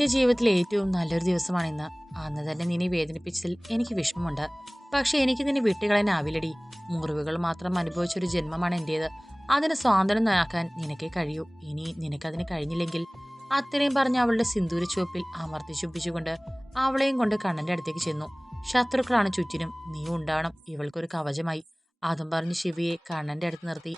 നിന്റെ ജീവിതത്തിലെ ഏറ്റവും നല്ലൊരു ദിവസമാണ് ഇന്ന്. അന്ന് തന്നെ നിന്നെ വേദനിപ്പിച്ചതിൽ എനിക്ക് വിഷമമുണ്ട്. പക്ഷെ എനിക്ക് നിന്നെ വിട്ടുകളയാനാവില്ലടി മുറിവുകൾ മാത്രം അനുഭവിച്ച ഒരു ജന്മമാണ് എന്റേത്. അതിന് സ്വാതന്ത്ര്യം നാക്കാൻ നിനക്കേ കഴിയൂ. ഇനി നിനക്കതിന് കഴിഞ്ഞില്ലെങ്കിൽ അത്രയും പറഞ്ഞ് അവളുടെ സിന്ദൂര ചുവപ്പിൽ അമർത്തി ചുപ്പിച്ചുകൊണ്ട് അവളെയും കൊണ്ട് കണ്ണന്റെ അടുത്തേക്ക് ചെന്നു. ശത്രുക്കളാണ് ചുറ്റിനും. നീ ഉണ്ടാവണം. ഇവൾക്കൊരു കവചമായി. അതും പറഞ്ഞ് ശിവയെ കണ്ണന്റെ അടുത്ത് നിർത്തി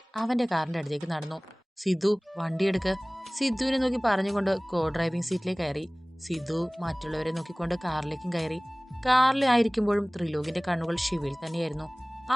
അവന്റെ കാറിന്റെ അടുത്തേക്ക് നടന്നു. സിദ്ധു വണ്ടിയെടുക്ക് സിദ്ധുവിനെ നോക്കി പറഞ്ഞുകൊണ്ട് കോ ഡ്രൈവിംഗ് സീറ്റിലേക്ക് കയറി. സിദ്ധു മറ്റുള്ളവരെ നോക്കിക്കൊണ്ട് കാറിലേക്കും കയറി. കാറിലായിരിക്കുമ്പോഴും ത്രിലോകിന്റെ കണ്ണുകൾ ഷിവിൽ തന്നെയായിരുന്നു.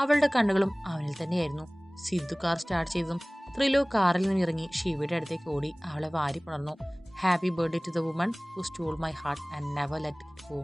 അവളുടെ കണ്ണുകളും അവനിൽ തന്നെയായിരുന്നു. സിദ്ധു കാർ സ്റ്റാർട്ട് ചെയ്തതും ത്രിലോക് കാറിൽ നിന്ന് ഇറങ്ങി ശിവയുടെ അടുത്തേക്ക് ഓടി അവളെ വാരി പുണർന്നു. Happy birthday to the woman who stole my heart and never let it go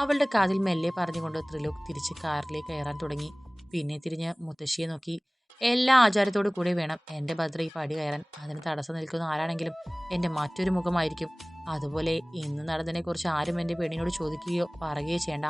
അവളുടെ കാതിൽ മെല്ലെ പറഞ്ഞുകൊണ്ട് ത്രിലോക് തിരിച്ച് കാറിലേക്ക് കയറാൻ തുടങ്ങി. പിന്നെ തിരിഞ്ഞ് മുത്തശ്ശിയെ നോക്കി. എല്ലാ ആചാരത്തോടു കൂടി വേണം. എന്റെ ഭദ്ര ഈ പടി കയറാൻ. അതിന് തടസ്സം നിൽക്കുന്ന ആരാണെങ്കിലും എന്റെ മറ്റൊരു മുഖമായിരിക്കും. അതുപോലെ ഇന്ന് നടന്നതിനെക്കുറിച്ച് ആരും എന്റെ പെണ്ണിനോട് ചോദിക്കുകയോ പറയുകയോ ചെയ്യേണ്ട.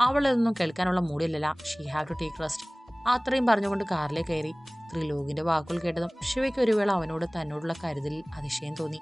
അവളതൊന്നും കേൾക്കാനുള്ള മൂടില്ലല്ല she have to take rest അത്രയും പറഞ്ഞുകൊണ്ട് കാറിലേക്ക് കയറി. ത്രിലോകിന്റെ വാക്കുകൾ കേട്ടതും ശിവയ്ക്ക് ഒരു വേള അവനോട് തന്നോടുള്ള കരുതലിൽ അതിശയം തോന്നി.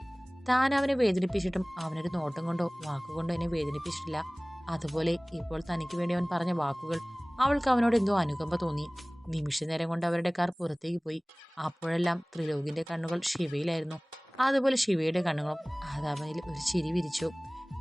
താൻ അവനെ വേദനിപ്പിച്ചിട്ടും അവനൊരു നോട്ടം കൊണ്ടോ വാക്കുകൊണ്ടോ എന്നെ വേദനിപ്പിച്ചിട്ടില്ല. അതുപോലെ ഇപ്പോൾ തനിക്ക് വേണ്ടി അവൻ പറഞ്ഞ വാക്കുകൾ അവൾക്ക് അവനോട് എന്തോ അനുകമ്പ തോന്നി. നിമിഷ നേരം കൊണ്ട് അവരുടെ കാർ പുറത്തേക്ക് പോയി. അപ്പോഴെല്ലാം ത്രിലോകിന്റെ കണ്ണുകൾ ശിവയിലായിരുന്നു. അതുപോലെ ശിവയുടെ കണ്ണുകളും. അവനിൽ ഒരു ചിരി വിരിച്ചു.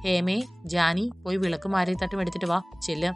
ഹേമേ ജാനി പോയി വിളക്ക് മാരി തട്ടും എടുത്തിട്ട് വാ ചെല്ല്.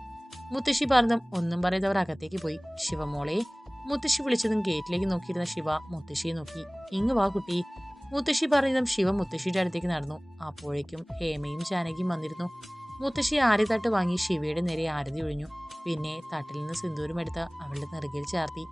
മുത്തശ്ശി പറഞ്ഞതും ഒന്നും പറയാതെ അവർ അകത്തേക്ക് പോയി. ശിവമോളെ മുത്തശ്ശി വിളിച്ചതും ഗേറ്റിലേക്ക് നോക്കിയിരുന്ന ശിവ മുത്തശ്ശിയെ നോക്കി. ഇങ്ങ് വാ കുട്ടി. മുത്തശ്ശി പറഞ്ഞതും ശിവ മുത്തശ്ശിയുടെ അടുത്തേക്ക് നടന്നു. അപ്പോഴേക്കും ഹേമയും ജാനകിയും വന്നിരുന്നു. മുത്തശ്ശി ആരി തട്ട് വാങ്ങി ശിവയുടെ നേരെ ആരതി ഒഴിഞ്ഞു. പിന്നെ തട്ടിൽ നിന്ന് സിന്ദൂരം എടുത്ത് അവളുടെ നെറുകയിൽ ചാർത്തി.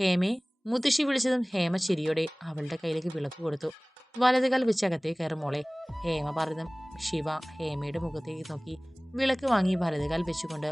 ഹേമേ മുത്തശ്ശി വിളിച്ചതും ഹേമ ചിരിയോടെ അവളുടെ കയ്യിലേക്ക് വിളക്ക് കൊടുത്തു. വലതുകാൽ വെച്ച് അകത്തേക്ക് കയറും മോളെ. ഹേമ പറഞ്ഞതും ശിവ ഹേമയുടെ മുഖത്തേക്ക് നോക്കി വിളക്ക് വാങ്ങി വലതുകാൽ വെച്ചുകൊണ്ട്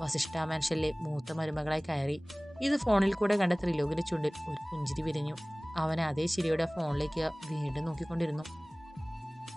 വസിഷ്ഠ മാൻഷനിലെ മൂത്ത മരുമകളായി കയറി. ഇത് ഫോണിൽ കൂടെ കണ്ട ത്രിലോകിന്റെ ചുണ്ടിൽ ഒരു പുഞ്ചിരി വിരിഞ്ഞു. അവൻ അതേ ചിരിയോടെ ഫോണിലേക്ക് വീണ്ടും നോക്കിക്കൊണ്ടിരുന്നു.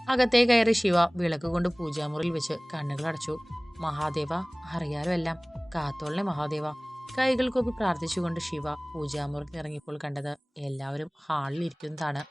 അകത്തേ കയറി ശിവ വിളക്ക് കൊണ്ട് പൂജാമുറിയിൽ വെച്ച് കണ്ണുകൾ അടച്ചു. മഹാദേവ അറിയാലോ എല്ലാം. കാത്തോളനെ മഹാദേവ. കൈകൾ പ്രാർത്ഥിച്ചുകൊണ്ട് ശിവ പൂജാമുറിയിൽ ഇറങ്ങിയപ്പോൾ കണ്ടത് എല്ലാവരും ഹാളിൽ ഇരിക്കുന്നതാണ്.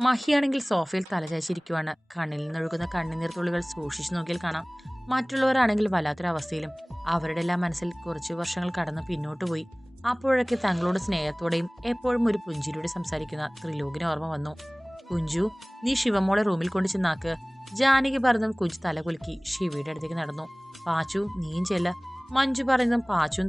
മഹിയാണെങ്കിൽ സോഫയിൽ തലചാച്ചിരിക്കുവാണ് കണ്ണിൽ നിന്നൊഴുകുന്ന കണ്ണുനീർ തുള്ളികൾ സൂക്ഷിച്ചു നോക്കിയാൽ കാണാം. മറ്റുള്ളവരാണെങ്കിൽ വല്ലാത്തൊരവസ്ഥയിലും അവരുടെ എല്ലാം മനസ്സിൽ കുറച്ച് വർഷങ്ങൾ കടന്ന് പിന്നോട്ട് പോയി. അപ്പോഴൊക്കെ തങ്ങളോട് സ്നേഹത്തോടെയും എപ്പോഴും ഒരു പുഞ്ചിരിയോടെ സംസാരിക്കുന്ന ത്രിലോകിന് ഓർമ്മ വന്നു. കുഞ്ചു നീ ശിവമോളെ റൂമിൽ കൊണ്ട് ചെന്നാക്ക്. ജാനകി പറഞ്ഞതും കുഞ്ചു തലകുലുക്കി ശിവയുടെ അടുത്തേക്ക് നടന്നു. പാച്ചു നീയും ചെല്ല. മഞ്ജു പറഞ്ഞതും പാച്ചുവും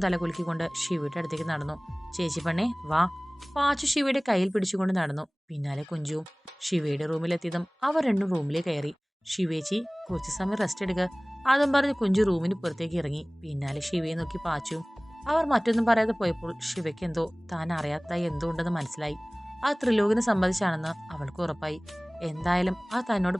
തലകുലുക്കിക്കൊണ്ട് ശിവയുടെ അടുത്തേക്ക് നടന്നു. ചേച്ചി പെണ്ണെ വാ. പാച്ചു ശിവയുടെ കയ്യിൽ പിടിച്ചുകൊണ്ട് നടന്നു. പിന്നാലെ കുഞ്ചുവും ശിവയുടെ റൂമിലെത്തിയതും അവർ രണ്ടും റൂമിലേക്ക് കയറി. ശിവേച്ചി കുറച്ചു സമയം റെസ്റ്റ് എടുക്കുക അതും പറഞ്ഞ് കുഞ്ചു റൂമിന് പുറത്തേക്ക് ഇറങ്ങി. പിന്നാലെ ശിവയെ നോക്കി പാച്ചുവും അവർ മറ്റൊന്നും പറയാതെ പോയപ്പോൾ ശിവയ്ക്ക് എന്തോ താൻ അറിയാത്ത എന്തോ ഉണ്ടെന്ന് മനസ്സിലായി. ആ ത്രിലോകിനെ സംബന്ധിച്ചാണെന്ന് അവൾക്ക് ഉറപ്പായി. എന്തായാലും ആ തന്നോട്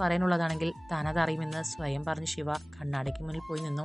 പറയാനുള്ളതാണെങ്കിൽ താനത് അറിയുമെന്ന് സ്വയം പറഞ്ഞ് ശിവ കണ്ണാടിക്ക് മുന്നിൽ പോയി നിന്നു.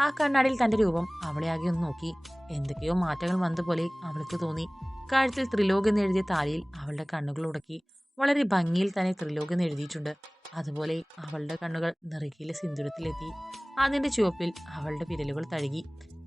ആ കണ്ണാടിയിൽ തന്റെ രൂപം അവളെ ആകെ ഒന്ന് നോക്കി. എന്തൊക്കെയോ മാറ്റങ്ങൾ വന്നതുപോലെ അവൾക്ക് തോന്നി. കഴുത്തിൽ ത്രിലോക് എന്ന് എഴുതിയ താലിയിൽ അവളുടെ കണ്ണുകൾ ഉടക്കി. വളരെ ഭംഗിയിൽ തന്നെ ത്രിലോക് എന്ന് എഴുതിയിട്ടുണ്ട്. അതുപോലെ അവളുടെ കണ്ണുകൾ നെറുകിയിലെ സിന്ദൂരത്തിലെത്തി. അതിന്റെ ചുവപ്പിൽ അവളുടെ വിരലുകൾ തഴുകി.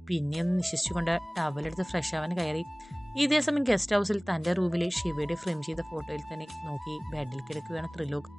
പിന്നെ ഒന്ന് നിശ്വസിച്ചുകൊണ്ട് ടവലെടുത്ത് ഫ്രഷ് ആവാൻ കയറി. ഇതേ സമയം ഗസ്റ്റ് ഹൗസിൽ തന്റെ റൂമിലെ ശിവയുടെ ഫ്രെയിം ചെയ്ത ഫോട്ടോയിൽ തന്നെ നോക്കി ബെഡിൽ കിടക്കുകയാണ് ത്രിലോക്.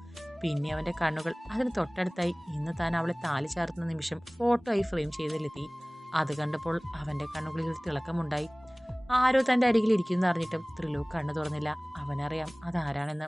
പിന്നെ അവന്റെ കണ്ണുകൾ അതിന് തൊട്ടടുത്തായി ഇന്ന് താൻ അവളെ താലി ചാർത്തുന്ന നിമിഷം ഫോട്ടോ ആയി ഫ്രെയിം ചെയ്തതിലെത്തി അത് കണ്ടപ്പോൾ അവന്റെ കണ്ണുകളിൽ ഒരു തിളക്കമുണ്ടായി. ആരോ തന്റെ അരികിൽ ഇരിക്കുന്നത് അറിഞ്ഞിട്ടും ത്രിലോക് കണ്ണു തുറന്നില്ല. അവനറിയാം അതാരാണെന്ന്.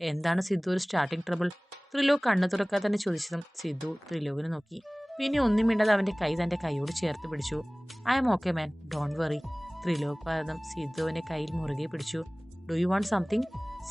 എന്താണ് സിദ്ധു ഒരു സ്റ്റാർട്ടിംഗ് ട്രബിൾ ത്രിലോക് കണ്ണു തുറക്കാതെ തന്നെ ചോദിച്ചതും സിദ്ധു ത്രിലോകിനെ നോക്കി. പിന്നെ ഒന്നും മിണ്ടാതെ അവന്റെ കൈ തന്റെ കൈയോട് ചേർത്ത് പിടിച്ചു. I'm okay man don't worry Trilok പാദം സിദ്ധു അവന്റെ കയ്യിൽ മുറുകെ പിടിച്ചു. Do you want something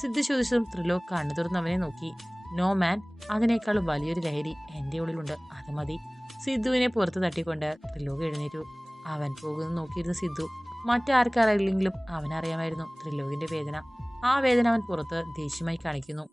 Sidhu ചോദിച്ചതും ത്രിലോക് കണ്ണു തുറന്ന് അവനെ നോക്കി. നോ മാൻ അതിനേക്കാളും വലിയൊരു ലഹരി എന്റെ ഉള്ളിലുണ്ട്. അത് മതി. സിദ്ധുവിനെ പുറത്ത് തട്ടിക്കൊണ്ട് ത്രിലോക് എഴുന്നേറ്റു. അവൻ പോകുന്നത് നോക്കിയിരുന്ന സിദ്ധു. മറ്റാർക്കറിയില്ലെങ്കിലും അവനറിയാമായിരുന്നു ത്രിലോകിന്റെ വേദന. ആ വേദന അവൻ പുറത്ത് ദേഷ്യമായി കാണിക്കുന്നു.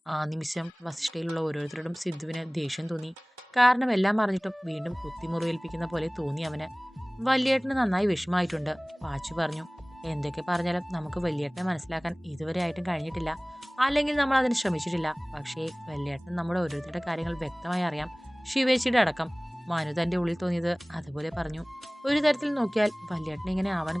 ആ നിമിഷം വസിഷ്ഠയിലുള്ള ഓരോരുത്തരോടും സിദ്ധുവിന് ദേഷ്യം തോന്നി. കാരണം എല്ലാം അറിഞ്ഞിട്ടും വീണ്ടും കുത്തിമുറിവേൽപ്പിക്കുന്ന പോലെ തോന്നി അവന്. വല്യേട്ടന് നന്നായി വിഷമായിട്ടുണ്ട് പാച്ചു പറഞ്ഞു. എന്തൊക്കെ പറഞ്ഞാലും നമുക്ക് വല്യേട്ടനെ മനസ്സിലാക്കാൻ ഇതുവരെ ആയിട്ടും കഴിഞ്ഞിട്ടില്ല. അല്ലെങ്കിൽ നമ്മൾ അതിന് ശ്രമിച്ചിട്ടില്ല. പക്ഷേ വല്യേട്ടൻ നമ്മുടെ ഓരോരുത്തരുടെ കാര്യങ്ങൾ വ്യക്തമായി അറിയാം. ശിവേച്ചിയുടെ അടക്കം. മനു തന്റെ ഉള്ളിൽ തോന്നിയത് അതുപോലെ പറഞ്ഞു. ഒരു തരത്തിൽ നോക്കിയാൽ വല്യേട്ടൻ ഇങ്ങനെ ആവാൻ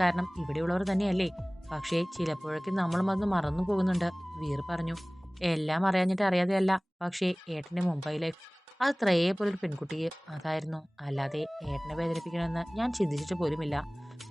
കാരണം ഇവിടെയുള്ളവർ തന്നെയല്ലേ? പക്ഷേ ചിലപ്പോഴൊക്കെ നമ്മളും അത് മറന്നു പോകുന്നുണ്ട്. വീർ പറഞ്ഞു. എല്ലാം അറിയാഞ്ഞിട്ട് അറിയാതെയല്ല. പക്ഷേ ഏട്ടന്റെ മുംബൈ ലൈഫ് അത് ത്രയെ പോലൊരു പെൺകുട്ടിയെ അതായിരുന്നു. അല്ലാതെ ഏട്ടനെ വേദനിപ്പിക്കണമെന്ന് ഞാൻ ചിന്തിച്ചിട്ട് പോലുമില്ല.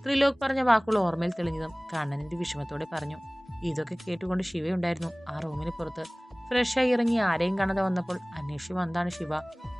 ത്രിലോക് പറഞ്ഞ വാക്കുകൾ ഓർമ്മയിൽ തെളിഞ്ഞതും കണ്ണനിന്റെ വിഷമത്തോടെ പറഞ്ഞു. ഇതൊക്കെ കേട്ടുകൊണ്ട് ശിവയുണ്ടായിരുന്നു ആ റൂമിന് പുറത്ത്. ഫ്രഷായി ഇറങ്ങി ആരെയും കാണാതെ വന്നപ്പോൾ അന്വേഷിച്ചു വന്നതാണ് ശിവ.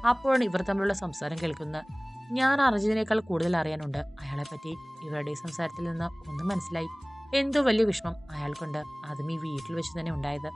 അപ്പോഴാണ് ഇവർ തമ്മിലുള്ള സംസാരം കേൾക്കുന്നത്. ഞാൻ അറിഞ്ഞതിനേക്കാൾ കൂടുതൽ അറിയാനുണ്ട്. അയാളെപ്പറ്റി ഇവരുടെ സംസാരത്തിൽ നിന്ന് ഒന്നും മനസ്സിലായി. എന്തോ വലിയ വിഷമം അയാൾക്കുണ്ട്. അതും ഈ വീട്ടിൽ വെച്ച് തന്നെ ഉണ്ടായത്.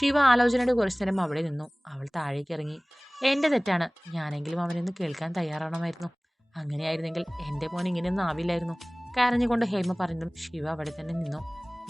ശിവ ആലോചനയുടെ കുറച്ചു നേരം അവിടെ നിന്നു. അവൾ താഴേക്ക് ഇറങ്ങി. എന്റെ തെറ്റാണ്. ഞാനെങ്കിലും അവനൊന്ന് കേൾക്കാൻ തയ്യാറാവണമായിരുന്നു. അങ്ങനെയായിരുന്നെങ്കിൽ എന്റെ മോൻ ഇങ്ങനെയൊന്നും ആവില്ലായിരുന്നു. കരഞ്ഞുകൊണ്ട് ഹേമ പറഞ്ഞതും ശിവ അവിടെ തന്നെ നിന്നു.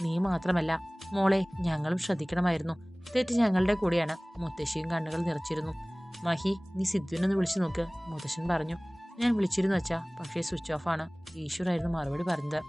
നീ മാത്രമല്ല മോളെ ഞങ്ങളും ശ്രദ്ധിക്കണമായിരുന്നു. തെറ്റ് ഞങ്ങളുടെ കൂടെയാണ്. മുത്തശ്ശിയും കണ്ണുകൾ നിറച്ചിരുന്നു. മഹി നീ സിദ്ധുവിനൊന്ന് വിളിച്ചു നോക്ക്. മുത്തശ്ശൻ പറഞ്ഞു. ഞാൻ വിളിച്ചിരുന്നു വെച്ചാ പക്ഷേ സ്വിച്ച് ഓഫാണ് ആണ്. ഈശ്വരായിരുന്നു മറുപടി പറഞ്ഞത്.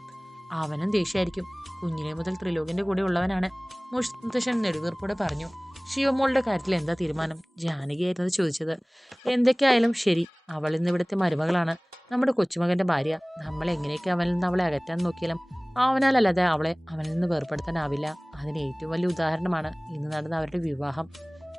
അവനും ദേഷ്യമായിരിക്കും കുഞ്ഞിലെ മുതൽ ത്രിലോകിന്റെ കൂടെ ഉള്ളവനാണ്. മുഷ്തശൻ നെടുവീർപ്പോടെ പറഞ്ഞു ശിവമോളുടെ കാര്യത്തിൽ എന്താ തീരുമാനം? ജാനകിയായിരുന്നത് ചോദിച്ചത്. എന്തൊക്കെയായാലും ശരി അവൾ ഇന്ന് ഇവിടുത്തെ മരുമകളാണ്. നമ്മുടെ കൊച്ചുമകന്റെ ഭാര്യ. നമ്മൾ എങ്ങനെയൊക്കെ അവനിൽ നിന്ന് അവളെ അകറ്റാൻ നോക്കിയാലും അവനാലല്ലാതെ അവളെ അവനിൽ നിന്ന് വേർപ്പെടുത്താനാവില്ല. അതിന് ഏറ്റവും വലിയ ഉദാഹരണമാണ് ഇന്ന് നടന്ന അവരുടെ വിവാഹം.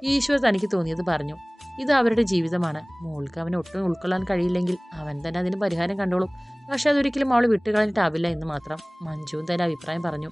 ഈശ്വർ തനിക്ക് തോന്നിയത് പറഞ്ഞു ഇത് അവരുടെ ജീവിതമാണ്. മോൾക്ക് അവനെ ഒട്ടും ഉൾക്കൊള്ളാൻ കഴിയില്ലെങ്കിൽ അവൻ തന്നെ അതിന് പരിഹാരം കണ്ടോളും. പക്ഷെ അതൊരിക്കലും അവൾ വിട്ടുകളഞ്ഞിട്ടാവില്ല എന്ന് മാത്രം മഞ്ജുവും തന്റെ അഭിപ്രായം പറഞ്ഞു.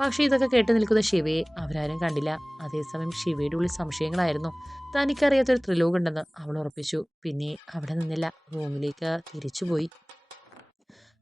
പക്ഷേ ഇതൊക്കെ കേട്ട് നിൽക്കുന്ന ശിവയെ അവരാരും കണ്ടില്ല. അതേസമയം ശിവയുടെ ഉള്ളിൽ സംശയങ്ങളായിരുന്നു. തനിക്കറിയാത്തൊരു ത്രിലോകുണ്ടെന്ന് അവൾ ഉറപ്പിച്ചു. പിന്നെ അവിടെ നിന്നില്ല. റൂമിലേക്ക് തിരിച്ചുപോയി.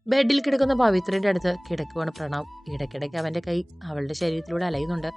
ബെഡിൽ കിടക്കുന്ന പവിത്രയുടെ അടുത്ത് കിടക്കുവാണ് പ്രണവ്. ഇടയ്ക്കിടയ്ക്ക് അവന്റെ കൈ അവളുടെ ശരീരത്തിലൂടെ അലയുന്നുണ്ട്.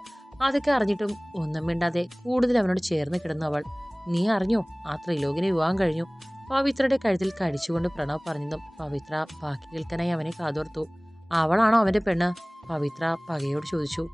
അതൊക്കെ അറിഞ്ഞിട്ടും ഒന്നും മിണ്ടാതെ കൂടുതൽ അവനോട് ചേർന്ന് കിടന്നു അവൾ. നീ അറിഞ്ഞോ? ആ ത്രിലോകിനെ വിവാഹം കഴിഞ്ഞു. പവിത്രയുടെ കഴുത്തിൽ കടിച്ചുകൊണ്ട് പ്രണവ് പറഞ്ഞതും പവിത്ര ബാക്കി കേൾക്കാനായി അവനെ കാതോർത്തു. അവളാണോ അവന്റെ പെണ്ണ്? പവിത്ര പകയോട് ചോദിച്ചു.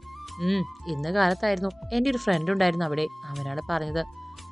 ഇന്ന് കാലത്തായിരുന്നു. എന്റെ ഒരു ഫ്രണ്ട് ഉണ്ടായിരുന്നു അവിടെ. അവനാണ് പറഞ്ഞത്.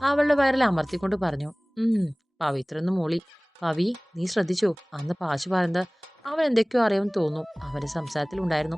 അവളുടെ വയറിൽ അമർത്തിക്കൊണ്ട് പറഞ്ഞു. പവിത്ര ഒന്ന് മൂളി. പവി നീ ശ്രദ്ധിച്ചു. അന്ന് പാശു പറഞ്ഞത് അവൻ എന്തൊക്കെയോ അറിയാമെന്ന് തോന്നുന്നു. അവന്റെ സംസാരത്തിൽ ഉണ്ടായിരുന്നു.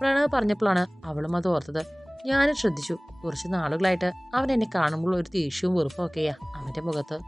പ്രണവ് പറഞ്ഞപ്പോഴാണ് അവളും അത് ഓർത്തത്. ഞാനും ശ്രദ്ധിച്ചു. കുറച്ച് നാളുകളായിട്ട് അവൻ എന്നെ കാണുമ്പോൾ ഒരു ദേഷ്യവും വെറുപ്പും ഒക്കെയാ അവന്റെ മുഖത്ത്.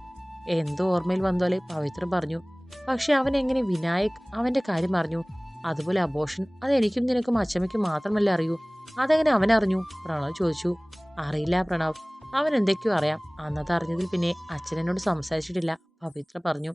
എന്തോ ഓർമ്മയിൽ വന്നാലേ പവിത്രം പറഞ്ഞു. പക്ഷെ അവൻ എങ്ങനെ വിനായക് അവന്റെ കാര്യം അറിഞ്ഞു? അതുപോലെ അബോഷൻ അത് എനിക്കും നിനക്കും അച്ഛമ്മയ്ക്കും മാത്രമല്ല അറിയൂ? അതെങ്ങനെ അവൻ അറിഞ്ഞു? പ്രണവ് ചോദിച്ചു. അറിയില്ല പ്രണവ്. അവൻ എന്തൊക്കെയോ അറിയാം. അന്നത് അറിഞ്ഞതിൽ പിന്നെ അച്ഛൻ എന്നോട് സംസാരിച്ചിട്ടില്ല പവിത്ര പറഞ്ഞു.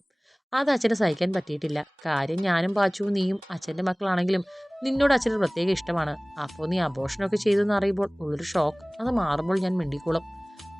അത് അച്ഛനെ സഹിക്കാൻ പറ്റിയിട്ടില്ല. കാര്യം ഞാനും പാച്ചുവും നീയും അച്ഛന്റെ മക്കളാണെങ്കിലും നിന്നോട് അച്ഛന് പ്രത്യേക ഇഷ്ടമാണ്. അപ്പോൾ നീ അബോഷനൊക്കെ ചെയ്തെന്ന് അറിയുമ്പോൾ ഉള്ളൊരു ഷോക്ക് അത് മാറുമ്പോൾ ഞാൻ മിണ്ടിക്കോളും.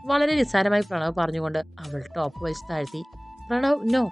വളരെ നിസ്സാരമായി പ്രണവ് പറഞ്ഞുകൊണ്ട് അവൾ ടോപ്പ് വലിച്ച് താഴ്ത്തി പ്രണവ് നോ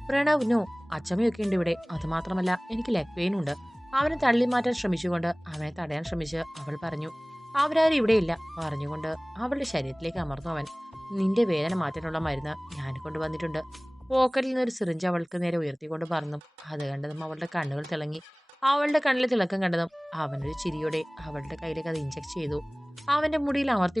പ്രണവ് നോ അച്ഛമ്മയൊക്കെ ഉണ്ട് ഇവിടെ. അതുമാത്രമല്ല എനിക്ക് ലെഗ് പെയിൻ ഉണ്ട്. അവനെ തള്ളി മാറ്റാൻ ശ്രമിച്ചുകൊണ്ട് അവനെ തടയാൻ ശ്രമിച്ച് അവൾ പറഞ്ഞു അവരാരും ഇവിടെയില്ല പറഞ്ഞുകൊണ്ട് അവളുടെ ശരീരത്തിലേക്ക് അമർന്നു അവൻ. നിന്റെ വേദന മാറ്റാനുള്ള മരുന്ന് ഞാൻ കൊണ്ടുവന്നിട്ടുണ്ട്. പോക്കറ്റിൽ നിന്ന് ഒരു സിറിഞ്ച് അവൾക്ക് നേരെ ഉയർത്തിക്കൊണ്ട് പറഞ്ഞു. അത് കണ്ടതും അവളുടെ കണ്ണുകൾ തിളങ്ങി. അവളുടെ കണ്ണിൽ തിളക്കം കണ്ടതും അവനൊരു ചിരിയോടെ അവളുടെ കയ്യിലേക്ക് അത് ഇഞ്ചക്ട് ചെയ്തു. അവന്റെ മുടിയിൽ അമർത്തി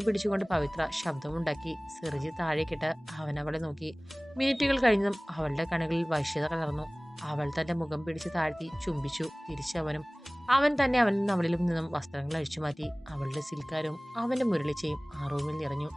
പിടിച്ചുകൊണ്ട് പവിത്ര ശബ്ദമുണ്ടാക്കി. സിറിഞ്ച് താഴേക്കിട്ട് അവൻ അവളെ നോക്കി. മിനിറ്റുകൾ കഴിഞ്ഞതും അവളുടെ കണ്ണുകളിൽ വശ്യത കലർന്നു. അവൾ തന്റെ മുഖം പിടിച്ച് താഴ്ത്തി ചുംബിച്ചു. തിരിച്ചവനും അവൻ തന്നെ അവനിൽ നിന്ന് അവളിലും നിന്നും വസ്ത്രങ്ങൾ അഴിച്ചു മാറ്റി. അവളുടെ സിൽക്കാരും അവന്റെ മുരളിച്ചയും ആ റൂമിൽ നിറഞ്ഞു.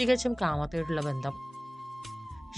തികച്ചും കാമത്തോടുള്ള ബന്ധം.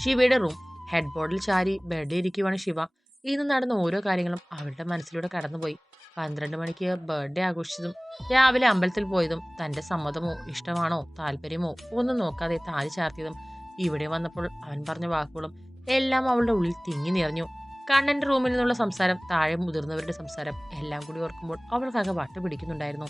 ശിവയുടെ റൂം. ഹെഡ് ബോർഡിൽ ചാരി ബെഡിൽ ഇരിക്കുവാണ് ശിവ. ഇന്ന് നടന്ന ഓരോ കാര്യങ്ങളും അവളുടെ മനസ്സിലൂടെ കടന്നുപോയി. പന്ത്രണ്ട് മണിക്ക് ബർത്ത്ഡേ ആഘോഷിച്ചതും രാവിലെ അമ്പലത്തിൽ പോയതും തന്റെ സമ്മതമോ ഇഷ്ടമാണോ താല്പര്യമോ ഒന്നും നോക്കാതെ താലി ചാർത്തിയതും ഇവിടെ വന്നപ്പോൾ അവൻ പറഞ്ഞ വാക്കുകളും എല്ലാം അവളുടെ ഉള്ളിൽ തിങ്ങി നിറഞ്ഞു. കണ്ണന്റെ റൂമിൽ നിന്നുള്ള സംസാരം താഴെ മുതിർന്നവരുടെ സംസാരം എല്ലാം കൂടി ഓർക്കുമ്പോൾ അവൾക്കകെ വട്ട് പിടിക്കുന്നുണ്ടായിരുന്നു.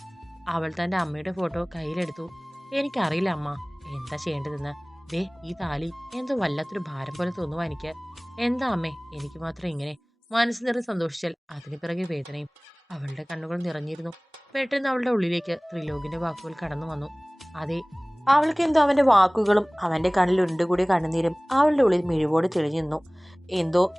അവൾ തന്റെ അമ്മയുടെ ഫോട്ടോ കയ്യിലെടുത്തു. എനിക്കറിയില്ല അമ്മ എന്താ ചെയ്യേണ്ടതെന്ന്? ദേ ഈ താലി എന്തോ വല്ലാത്തൊരു ഭാരം പോലെ തോന്നുവാ എനിക്ക്. എന്താ അമ്മേ? എനിക്ക് മാത്രം ഇങ്ങനെ മനസ്സ് നിറഞ്ഞ് സന്തോഷിച്ചാൽ അതിന് പിറകെ വേദനയും അവളുടെ കണ്ണുകൾ നിറഞ്ഞിരുന്നു. പെട്ടെന്ന് അവളുടെ ഉള്ളിലേക്ക് ത്രിലോകിന്റെ വാക്കുകൾ കടന്നു വന്നു. അതെ അവൾക്ക് എന്തോ അവന്റെ വാക്കുകളും അവന്റെ കണ്ണിൽ ഉണ്ടുകൂടിയ കണ്ണുനീരും അവളുടെ ഉള്ളിൽ മിഴിവോട് തെളിഞ്ഞു നിന്നു എന്തോ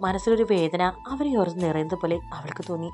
മനസ്സിലൊരു വേദന അവരെ ഓർത്ത് നിറയുന്നത് പോലെ അവൾക്ക് തോന്നി.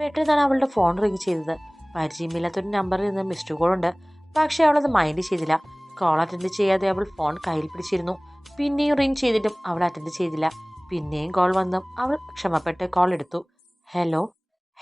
പെട്ടെന്നാണ് അവളുടെ ഫോൺ റിങ് ചെയ്തത്. പരിചയമില്ലാത്തൊരു നമ്പറിൽ നിന്ന് മിസ്ഡ് കോൾ ഉണ്ട്. പക്ഷെ അവളത് മൈൻഡ് ചെയ്തില്ല. കോൾ അറ്റൻഡ് ചെയ്യാതെ അവൾ ഫോൺ കയ്യിൽ പിടിച്ചിരുന്നു. പിന്നെയും റിംഗ് ചെയ്തിട്ടും അവൾ അറ്റൻഡ് ചെയ്തില്ല. പിന്നെയും കോൾ വന്നു. അവൾ ക്ഷമപ്പെട്ട് കോൾ എടുത്തു. ഹലോ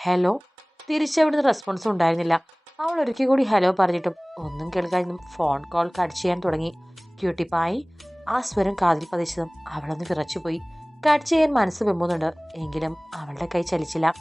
ഹലോ തിരിച്ചവിടുന്ന് റെസ്പോൺസ് ഉണ്ടായിരുന്നില്ല. അവൾ ഒരിക്കൽ കൂടി ഹലോ പറഞ്ഞിട്ടും ഒന്നും കേൾക്കാതിരുന്നും ഫോൺ കോൾ കട്ട് ചെയ്യാൻ തുടങ്ങി. ക്യൂട്ടിപ്പായി ആ സ്വരം കാതിൽ പതിച്ചതും അവളൊന്ന് വിറച്ചുപോയി. കട്ട് ചെയ്യാൻ മനസ്സ് വെമ്പുന്നുണ്ട്. എങ്കിലും അവളുടെ കൈ ചലിച്ചില്ല.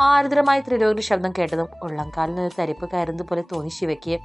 ആർദ്രമായി ത്രിരോഗി ശബ്ദം കേട്ടതും ഉള്ളംകാലിൽ നിന്ന് തരിപ്പ് കയറുന്നത് പോലെ തോന്നി ശിവയ്ക്ക്.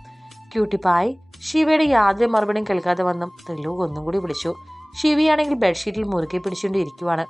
ക്യൂട്ടിപ്പായി ശിവയുടെ യാതൊരു മറുപടിയും കേൾക്കാതെ വന്നും ത്രില്ലു ഒന്നും കൂടി വിളിച്ചു. ശിവിയാണെങ്കിൽ ബെഡ്ഷീറ്റിൽ മുറുകെ പിടിച്ചുകൊണ്ട് ഇരിക്കുവാണ്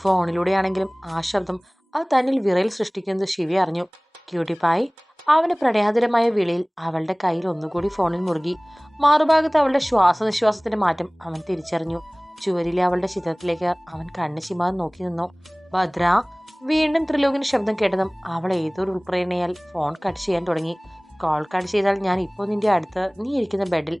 ഫോണിലൂടെയാണെങ്കിലും ആ ശബ്ദം അത് തന്നിൽ വിറയിൽ സൃഷ്ടിക്കുന്നത് ശിവി അറിഞ്ഞു. ക്യൂട്ടിപ്പായി അവന്റെ പ്രണയാതുരമായ വിളിയിൽ അവളുടെ കയ്യിൽ ഒന്നുകൂടി ഫോണിൽ മുറുകി. മറുഭാഗത്ത് അവളുടെ ശ്വാസനിശ്വാസത്തിന്റെ മാറ്റം അവൻ തിരിച്ചറിഞ്ഞു. ചുവരിലെ അവളുടെ ചിത്രത്തിലേക്ക് അവൻ കണ്ണ് ചിമാതെ നോക്കി നിന്നു. ഭദ്ര. വീണ്ടും ത്രിലോകിന് ശബ്ദം കേട്ടതും അവൾ ഏതൊരു ഉൾപ്രേരണയാൽ ഫോൺ കട്ട് ചെയ്യാൻ തുടങ്ങി. കോൾ കട്ട് ചെയ്താൽ ഞാൻ ഇപ്പോൾ നിന്റെ അടുത്ത് നീ ഇരിക്കുന്ന ബെഡിൽ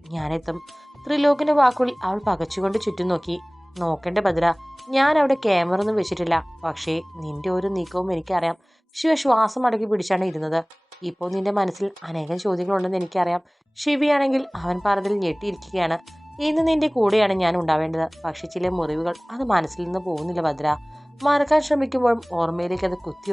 ഞാനെത്തും ത്രിലോകിന്റെ വാക്കുകളിൽ അവൾ പകച്ചുകൊണ്ട് ചുറ്റും നോക്കി. നോക്കേണ്ട ബദ്ര ഞാൻ അവിടെ ക്യാമറ ഒന്നും വെച്ചിട്ടില്ല. പക്ഷേ നിന്റെ ഒരു നീക്കവും എനിക്കറിയാം. ശിവ ശ്വാസം അടക്കി പിടിച്ചാണ് ഇരുന്നത്. ഇപ്പോൾ നിന്റെ മനസ്സിൽ അനേകം ചോദ്യങ്ങളുണ്ടെന്ന് എനിക്കറിയാം. ശിവയാണെങ്കിൽ അവൻ പറഞ്ഞതിൽ ഞെട്ടിയിരിക്കുകയാണ്. ഇന്ന് നിന്റെ കൂടെയാണ് ഞാൻ ഉണ്ടാവേണ്ടത്. പക്ഷേ ചില മുറിവുകൾ അത് മനസ്സിൽ നിന്ന് പോകുന്നില്ല ഭദ്ര. മറക്കാൻ ശ്രമിക്കുമ്പോഴും ഓർമ്മയിലേക്ക് അത് കുത്തി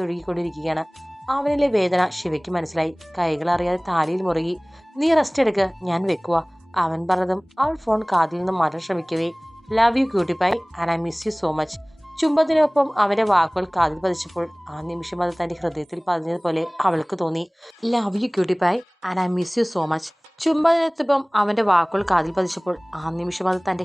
ഒഴുകിക്കൊണ്ടിരിക്കുകയാണ്. അവനിലെ വേദന ശിവയ്ക്ക് മനസ്സിലായി. കൈകൾ അറിയാതെ താലിയിൽ മുറുകി നീ റെസ്റ്റ് എടുക്ക് ഞാൻ വെക്കുക അവൻ പറഞ്ഞതും അവൾ ഫോൺ കാതിൽ നിന്ന് മാറ്റാൻ ശ്രമിക്കവേ. Love you cutie pie and I miss you so much ചുംബത്തിനൊപ്പം അവന്റെ വാക്കുകൾ കാതിൽ പതിച്ചപ്പോൾ ആ നിമിഷം അത് തന്റെ ഹൃദയത്തിൽ പതിഞ്ഞതുപോലെ അവൾക്ക് തോന്നി. Love you cutie pie and I miss you so much ചുംബനത്തിപ്പം അവന്റെ വാക്കുകൾ കാതിൽ പതിച്ചപ്പോൾ ആ നിമിഷം അത് തന്റെ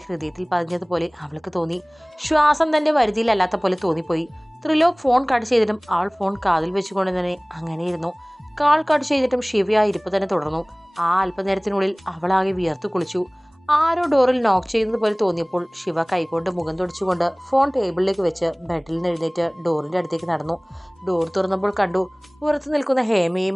ഹൃദയത്തിൽ പതിഞ്ഞതുപോലെ അവൾക്ക് തോന്നി. ശ്വാസം തന്റെ വരുതിയിലല്ലാത്ത പോലെ തോന്നിപ്പോയി. ത്രിലോക് ഫോൺ കട്ട് ചെയ്തിട്ടും അവൾ ഫോൺ കാതിൽ വെച്ചുകൊണ്ട് തന്നെ അങ്ങനെയിരുന്നു കാൾ കട്ട് ചെയ്തിട്ടും ശിവ ഇരിപ്പ് തന്നെ തുടർന്നു. ആ അല്പനേരത്തിനുള്ളിൽ അവളാകെ വിയർത്തു കുളിച്ചു. ആരോ ഡോറിൽ നോക്ക് ചെയ്യുന്നത് പോലെ തോന്നിയപ്പോൾ ശിവ കൈകൊണ്ട് മുഖം തുടച്ചുകൊണ്ട് ഫോൺ ടേബിളിലേക്ക് വെച്ച് ബെഡിൽ നിന്ന് എഴുന്നേറ്റ് ഡോറിന്റെ അടുത്തേക്ക് നടന്നു. ഡോർ തുറന്നപ്പോൾ കണ്ടു പുറത്ത് നിൽക്കുന്ന ഹേമയും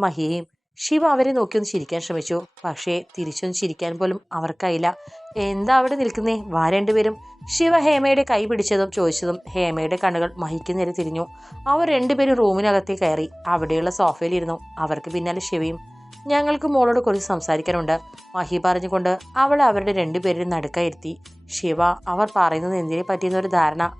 മഹിയെയും ശിവ അവരെ നോക്കിയൊന്ന് ചിരിക്കാൻ ശ്രമിച്ചു. പക്ഷേ തിരിച്ചൊന്ന് ചിരിക്കാൻ പോലും അവർക്കായില്ല. എന്താ അവിടെ നിൽക്കുന്നേ? വാ രണ്ടുപേരും. ശിവ ഹേമയുടെ കൈ പിടിച്ചതും ചോദിച്ചതും ഹേമയുടെ കണ്ണുകൾ മഹിക്കുന്നേരെ തിരിഞ്ഞു. അവർ രണ്ടുപേരും റൂമിനകത്തേക്ക് കയറി. അവിടെയുള്ള സോഫയിലിരുന്നു അവർക്ക് പിന്നാലെ ശിവയും ഞങ്ങൾക്ക് മോളോട് കുറച്ച് സംസാരിക്കാനുണ്ട്. മഹി പറഞ്ഞുകൊണ്ട് അവൾ അവരുടെ രണ്ടുപേരും നടുക്കായിരുത്തി ശിവ അവർ പറയുന്നത് എന്തിനെ പറ്റിയെന്ന ഒരു ധാരണ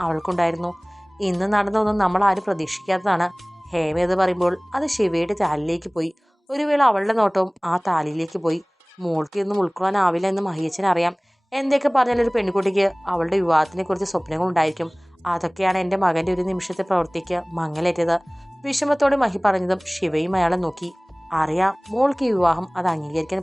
അവൾക്കുണ്ടായിരുന്നു. ഇന്ന് നടന്നതൊന്നും നമ്മൾ ആരും പ്രതീക്ഷിക്കാത്തതാണ്. ഹേമ എന്ന് പറയുമ്പോൾ അത് ശിവയുടെ താലിലേക്ക് പോയി. ഒരു വേള അവളുടെ നോട്ടവും ആ താലിയിലേക്ക് പോയി. മോൾക്ക് ഇന്നും ഉൾക്കൊള്ളാനാവില്ല എന്ന് മഹിയച്ചൻ അറിയാം. എന്തൊക്കെ പറഞ്ഞാലും ഒരു പെൺകുട്ടിക്ക് അവളുടെ വിവാഹത്തിനെ കുറിച്ച് സ്വപ്നങ്ങൾ ഉണ്ടായിരിക്കും. അതൊക്കെയാണ് എന്റെ മകന്റെ ഒരു നിമിഷത്തെ പ്രവർത്തിക്ക് മങ്ങലേറ്റത്. വിഷമത്തോടെ മഹി പറഞ്ഞതും ശിവയും അയാളെ നോക്കി. അറിയാം മോൾക്ക് ഈ വിവാഹം അത് അംഗീകരിക്കാൻ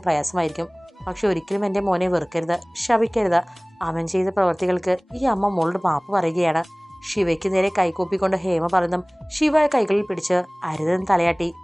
പ്രയാസമായിരിക്കും. പക്ഷെ ഒരിക്കലും എന്റെ മോനെ വെറുക്കരുത് ശവിക്കരുത് അവൻ ചെയ്ത പ്രവർത്തികൾക്ക് ഈ അമ്മ മോളുടെ മാപ്പ് പറയുകയാണ്. ശിവയ്ക്ക് നേരെ കൈകൂപ്പിക്കൊണ്ട് ഹേമ പറഞ്ഞതും ശിവ കൈകളിൽ പിടിച്ച് അരുതെന്ന് തലയാട്ടി.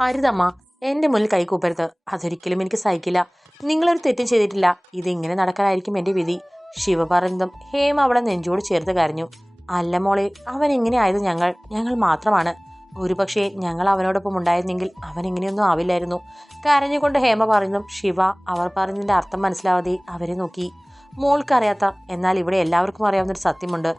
അരുതമ്മ എന്റെ മുന്നിൽ കൈകൂപ്പരുത് അതൊരിക്കലും എനിക്ക് സഹിക്കില്ല. നിങ്ങളൊരു തെറ്റും ചെയ്തിട്ടില്ല. ഇതിങ്ങനെ നടക്കാനായിരിക്കും എന്റെ വിധി. ശിവ പറഞ്ഞതും ഹേമ അവളെ നെഞ്ചോട് ചേർത്ത് കരഞ്ഞു. അല്ല മോളെ അവൻ ഇങ്ങനെ ആയത് ഞങ്ങൾ ഞങ്ങൾ മാത്രമാണ്. ഒരുപക്ഷെ ഞങ്ങൾ അവനോടൊപ്പം ഉണ്ടായിരുന്നെങ്കിൽ അവൻ ഇങ്ങനെയൊന്നും ആവില്ലായിരുന്നു. കരഞ്ഞുകൊണ്ട് ഹേമ പറഞ്ഞതും ശിവ അവർ പറഞ്ഞതിന്റെ അർത്ഥം മനസ്സിലാവാതെ അവരെ നോക്കി. മോൾക്കറിയാത്ത എന്നാൽ ഇവിടെ എല്ലാവർക്കും അറിയാവുന്നൊരു സത്യമുണ്ട്.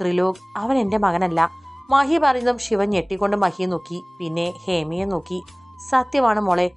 ത്രിലോക് അവൻ എന്റെ മകനല്ല. മഹി പറഞ്ഞതും ശിവൻ ഞെട്ടിക്കൊണ്ട് മഹിയെ നോക്കി. പിന്നെ ഹേമയെ നോക്കി. സത്യമാണ് മോളെ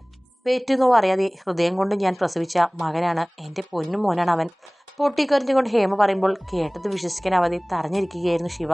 പെറ്റുന്നോ അറിയാതെ ഹൃദയം കൊണ്ട് ഞാൻ പ്രസവിച്ച മകനാണ്. എന്റെ പൊന്നും മോനാണ് അവൻ. പൊട്ടിക്കറിഞ്ഞുകൊണ്ട് ഹേമ പറയുമ്പോൾ കേട്ടത് വിശ്വസിക്കാനാവാതെ തറഞ്ഞിരിക്കുകയായിരുന്നു ശിവ.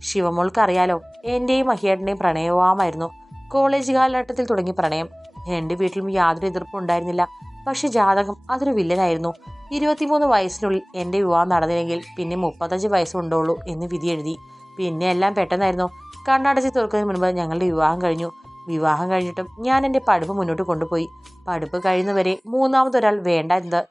ശിവമോൾക്കറിയാലോ എന്റെയും മഹിയേട്ടന്റെയും പ്രണയവുമായിരുന്നു. കോളേജ് കാലഘട്ടത്തിൽ തുടങ്ങി പ്രണയം. രണ്ട് വീട്ടിലും യാതൊരു എതിർപ്പും ഉണ്ടായിരുന്നില്ല. പക്ഷെ ജാതകം അതൊരു വില്ലനായിരുന്നു. ഇരുപത്തിമൂന്ന് വയസ്സിനുള്ളിൽ എന്റെ വിവാഹം നടന്നില്ലെങ്കിൽ പിന്നെ മുപ്പത്തഞ്ച് വയസ്സുണ്ടോളൂ എന്ന് വിധി എഴുതി. പിന്നെ എല്ലാം പെട്ടെന്നായിരുന്നു. കണ്ണടച്ച് തുറക്കുന്നതിന് മുൻപ് ഞങ്ങളുടെ വിവാഹം കഴിഞ്ഞു. വിവാഹം കഴിഞ്ഞിട്ടും ഞാൻ എന്റെ പഠിപ്പ് മുന്നോട്ട് കൊണ്ടുപോയി. പഠിപ്പ് കഴിയുന്നവരെ മൂന്നാമതൊരാൾ വേണ്ട എന്നത്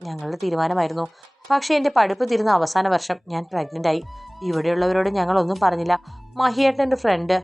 ഞങ്ങളുടെ തീരുമാനമായിരുന്നു. പക്ഷേ എന്റെ പഠിപ്പ് തീരുന്ന അവസാന വർഷം ഞാൻ പ്രഗ്നന്റ് ആയി. ഇവിടെയുള്ളവരോട് ഞങ്ങളൊന്നും പറഞ്ഞില്ല. മഹിയേട്ടന്റെ ഫ്രണ്ട്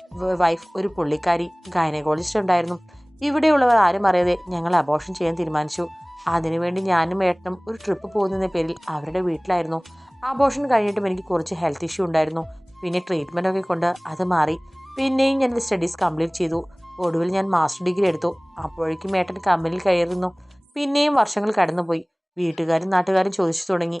വൈഫ് ഒരു പുള്ളിക്കാരി ഗൈനക്കോളജിസ്റ്റ് ഉണ്ടായിരുന്നു. ഇവിടെയുള്ളവർ ആരും അറിയാതെ ഞങ്ങൾ അബോർഷൻ ചെയ്യാൻ തീരുമാനിച്ചു. അതിനുവേണ്ടി ഞാനും ഏട്ടനും ഒരു ട്രിപ്പ് പോകുന്നതിന്റെ പേരിൽ അവരുടെ വീട്ടിലായിരുന്നു. അബോർഷൻ കഴിഞ്ഞിട്ടും എനിക്ക് കുറച്ച് ഹെൽത്ത് ഇഷ്യൂ ഉണ്ടായിരുന്നു. പിന്നെ ട്രീറ്റ്മെന്റ് ഒക്കെ കൊണ്ട് അത് മാറി. പിന്നെയും ഞാൻ സ്റ്റഡീസ് കംപ്ലീറ്റ് ചെയ്തു. ഒടുവിൽ ഞാൻ മാസ്റ്റർ ഡിഗ്രി എടുത്തു. അപ്പോഴേക്കും ഏട്ടൻ കമ്പനിയിൽ കയറുന്നു പിന്നെയും വർഷങ്ങൾ കടന്നുപോയി. വീട്ടുകാരും നാട്ടുകാരും ചോദിച്ചു തുടങ്ങി.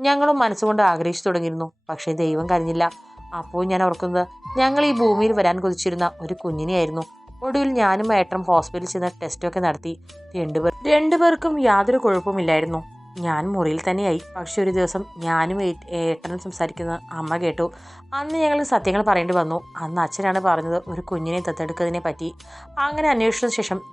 ഞങ്ങളും മനസ്സുകൊണ്ട് ആഗ്രഹിച്ചു തുടങ്ങിയിരുന്നു. പക്ഷേ ദൈവം കരഞ്ഞില്ല. അപ്പോൾ ഞാൻ ഓർക്കുന്നത് ഞങ്ങൾ ഈ ഭൂമിയിൽ വരാൻ കൊതിച്ചിരുന്ന ഒരു കുഞ്ഞിനെയായിരുന്നു ഒടുവിൽ ഞാനും ഏട്ടനും ഹോസ്പിറ്റലിൽ ചെന്ന് ടെസ്റ്റൊക്കെ നടത്തി. രണ്ടുപേർ രണ്ടുപേർക്കും യാതൊരു കുഴപ്പമില്ലായിരുന്നു ഞാൻ മുറിയിൽ തന്നെയായി. പക്ഷെ ഒരു ദിവസം ഞാനും ഏട്ടനും സംസാരിക്കുന്ന അമ്മ കേട്ടു. അന്ന് ഞങ്ങൾ സത്യങ്ങൾ പറയേണ്ടി വന്നു. അന്ന് അച്ഛനാണ് പറഞ്ഞത് ഒരു കുഞ്ഞിനെ ദത്തെടുക്കുന്നതിനെ പറ്റി. അങ്ങനെ അന്വേഷിച്ച ശേഷം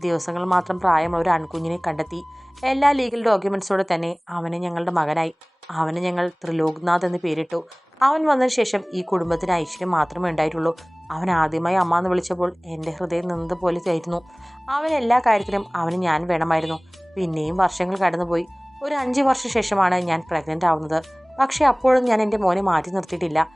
ദിവസങ്ങൾ മാത്രം പ്രായമുള്ള ഒരു ആൺകുഞ്ഞിനെ കണ്ടെത്തി. എല്ലാ ലീഗൽ ഡോക്യുമെൻസോടെ തന്നെ അവനെ ഞങ്ങളുടെ മകനായി. അവന് ഞങ്ങൾ ത്രിലോക്നാഥ് എന്ന് പേരിട്ടു. അവൻ വന്നതിന് ശേഷം ഈ കുടുംബത്തിന് ഐശ്വര്യം മാത്രമേ ഉണ്ടായിട്ടുള്ളൂ. അവൻ ആദ്യമായി അമ്മ എന്ന് വിളിച്ചപ്പോൾ എന്റെ ഹൃദയം നിന്നത് പോലെ ആയിരുന്നു. അവൻ എല്ലാ കാര്യത്തിലും അവന് ഞാൻ വേണമായിരുന്നു. പിന്നെയും വർഷങ്ങൾ കടന്നുപോയി. ഒരു അഞ്ച് വർഷ ശേഷമാണ് ഞാൻ പ്രഗ്നന്റ് ആവുന്നത്. പക്ഷേ അപ്പോഴും ഞാൻ എന്റെ മോനെ മാറ്റി നിർത്തിയിട്ടില്ല.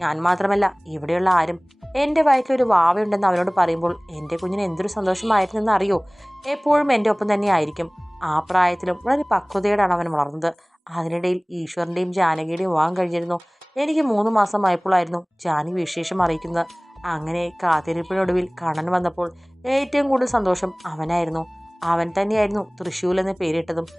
ഞാൻ മാത്രമല്ല ഇവിടെയുള്ള ആരും. എന്റെ വയറ്റിലൊരു വാവയുണ്ടെന്ന് അവനോട് പറയുമ്പോൾ എന്റെ കുഞ്ഞിന് എന്തൊരു സന്തോഷമായിരുന്നെന്ന് അറിയോ? എപ്പോഴും എന്റെ ഒപ്പം തന്നെ ആയിരിക്കും. ആ പ്രായത്തിലും വളരെ പക്വതയോടാണ് അവൻ വളർന്നത്. അതിനിടയിൽ ഈശ്വറിന്റെയും ജാനകിയുടെയും വിവാഹം കഴിഞ്ഞിരുന്നു. എനിക്ക് മൂന്ന് മാസമായപ്പോഴായിരുന്നു ജാനി വിശേഷം അറിയിക്കുന്നത്. അങ്ങനെ കാത്തിരിപ്പിനൊടുവിൽ കണ്ണൻ വന്നപ്പോൾ ഏറ്റവും കൂടുതൽ സന്തോഷം അവനായിരുന്നു. അവൻ തന്നെയായിരുന്നു തൃശ്ശൂൽ എന്ന് പേരിട്ടതും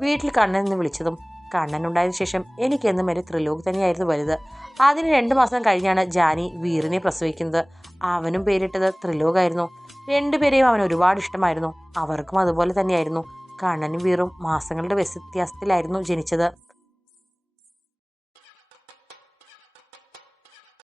വീട്ടിൽ കണ്ണൻ എന്ന് വിളിച്ചതും. കണ്ണൻ ഉണ്ടായതിനു ശേഷം എനിക്കെന്നും എന്റെ ത്രിലോക് തന്നെയായിരുന്നു വലുത്. അതിന് രണ്ട് മാസം കഴിഞ്ഞാണ് ജാനി വീറിനെ പ്രസവിക്കുന്നത്. അവനും പേരിട്ടത് ത്രിലോകായിരുന്നു. രണ്ടുപേരെയും അവൻ ഒരുപാട് ഇഷ്ടമായിരുന്നു. അവർക്കും അതുപോലെ തന്നെയായിരുന്നു. കണ്ണനും വീറും മാസങ്ങളുടെ വ്യത്യാസത്തിലായിരുന്നു ജനിച്ചത്.